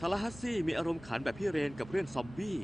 ทาราฮัสซี่มีอารมณ์ขันแบบพี่เรนกับเรื่องซอมบี้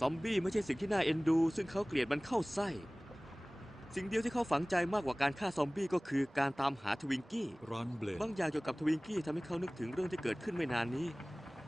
ซอมบี้ไม่ใช่สิ่งที่น่าเอ็นดู ซึ่งเขาเกลียดมันเข้าไส้ สิ่งเดียวที่เขาฝังใจมากกว่าการฆ่าซอมบี้ก็คือการตามหาทวิงกี้ ร้านเบลดบางอย่างเกี่ยวกับทวิงกี้ทำให้เขานึกถึงเรื่องที่เกิดขึ้นไม่นานนี้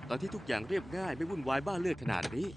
ตอนที่ทุกอย่างเรียบง่ายไม่วุ่นวายบ้าเลือดขนาดนี้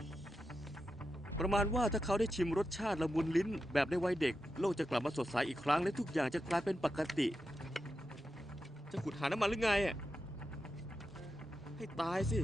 ประมาณว่าถ้าเขาได้ชิมรสชาติละมุนลิ้น แบบในวัยเด็ก โลกจะกลับมาสดใสอีกครั้งและทุกอย่างจะกลายเป็นปกติ จะขุดหาน้ำมันหรือไงอะให้ตายสิ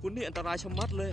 คุณนี่อันตรายชะมัดเลย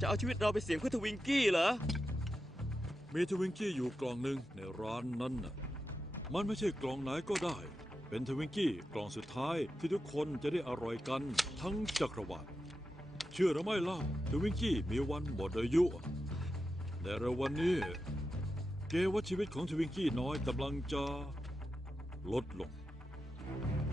จะเอาชีวิตเราไปเสี่ยงเพื่อทวิงกี้เหรอ มีทวิงกี้อยู่กล่องหนึ่งในร้านนั้นน่ะ มันไม่ใช่กล่องไหนก็ได้ เป็นทวิงกี้กล่องสุดท้ายที่ทุกคนจะได้อร่อยกันทั้งจักรวาล เชื่อหรือไม่เล่าทวิงกี้มีวันหมดอายุในเร็ววันนี้ เกว่าชีวิตของทวิงกี้น้อยกำลังจะ ลดลง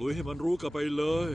ลุยให้มันรู้กันไปเลย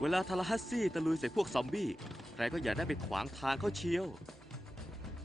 เวลาทาราฮัสซี่ตะลุยใส่พวกซอมบี้ ใครก็อย่าได้ไปขวางทางเขาเชียว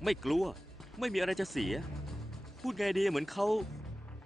ไม่กลัว ไม่มีอะไรจะเสีย พูดไงดีเหมือนเขา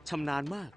ชำนาญมาก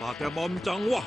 ปากแกมอมจังวะ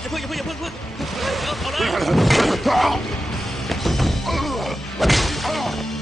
อย่าเพิ่งอย่าเพิ่งอย่าเพิ่งเพิ่งเอาเอาเลย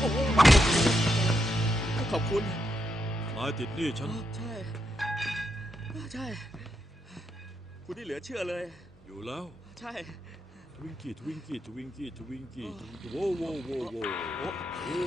โอ้โหขอบคุณนายติดหนี่ฉัน ใช่ ใช่ คุณนี่เหลือเชื่อเลย อยู่แล้ว ช่ ทวิงกี้ทวิงกี้ทวิงกี้ทวิงกี้โว้วโว้วโว้วโว้วโอ้โอ้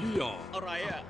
ยี่ยาอะไรอะ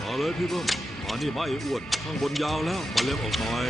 มาเลยพี่เบิ้มมานี่มาไอ้อ้วนข้างบนยาวแล้วมาเล็มออกหน่อย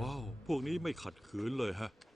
ว้าว พวกนี้ไม่ขัดขืนเลยฮะ